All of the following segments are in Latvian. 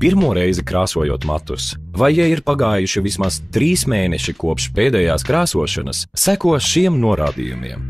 pirmo reizi krāsojot matus, vai ja ir pagājuši vismaz trīs mēneši kopš pēdējās krāsošanas, seko šiem norādījumiem.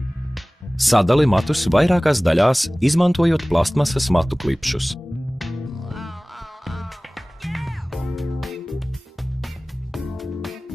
Sadali matus vairākās daļās, izmantojot plastmasas matu klipšus.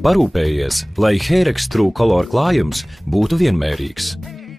Parūpējies, lai Heirex True Color klājums būtu vienmērīgs.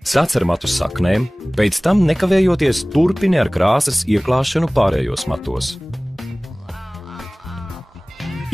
Sāc ar matu saknēm, pēc tam nekavējoties turpini ar krāsas ieklāšanu pārējos matos.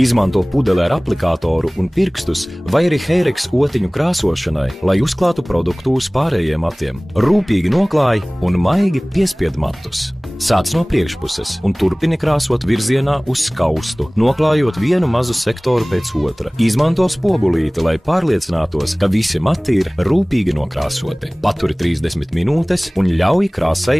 Izmanto pudeli ar aplikātoru un pirkstus, vai arī Heirex otiņu krāsošanai, lai uzklātu produktu uz pārējiem matiem. Rūpīgi noklāj un maigi piespied matus. Sāc no priekšpuses un turpini krāsot virzienā uz skaustu, noklājot vienu mazu sektoru pēc otra. Izmanto spogulīti, lai pārliecinātos, ka visi mati ir rūpīgi nokrāsoti. Paturi 30 minūtes un ļauj krāsai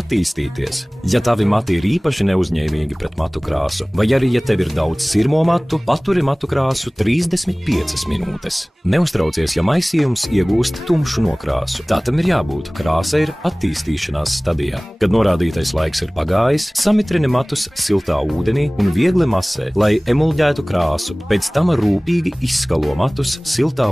attīstīties. Ja tavi mati ir īpaši neuzņēmīgi pret matu krāsu, vai arī ja tev ir daudz sirmo matu, paturi matu krāsu 35 minūtes. Neuztraucies, ja maisījums iegūst tumšu nokrāsu. Tā tam ir jābūt. Krāsa ir attīstīšanās stadijā. Kad norādītais laiks ir pagājis, samitrini matus siltā ūdenī un viegli masē, lai emulģētu krāsu. Pēc tam rūpīgi izskalo matus siltā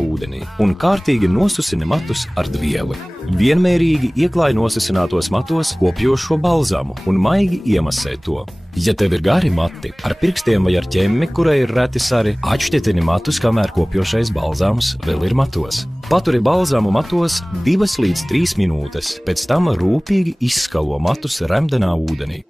ūdenī un kārtīgi nosusini matus ar dvieli. Vienmērīgi ieklāj nosisinātos matos kopjošo balzamu un maigi iemasē to. Ja tev ir gari mati, ar pirkstiem vai ar ķemmi, kurai ir reti sari, atšķietini matus, kamēr kopjošais balzāms vēl ir matos. Paturi balzāmu matos 2 līdz 3 minūtes, pēc tam rūpīgi izskalo matus remdenā ūdenī.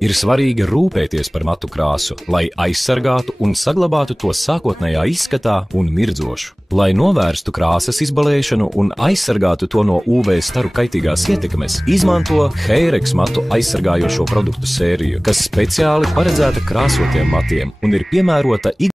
Ir svarīgi rūpēties par matu krāsu, lai aizsargātu un saglabātu to sākotnējā izskatā un mirdzošu. Lai novērstu krāsas izbalēšanu un aizsargātu to no UV staru kaitīgās ietekmes, izmanto Heirex matu aizsargājošo produktu sēriju, kas speciāli paredzēta krāsotiem matiem un ir piemērota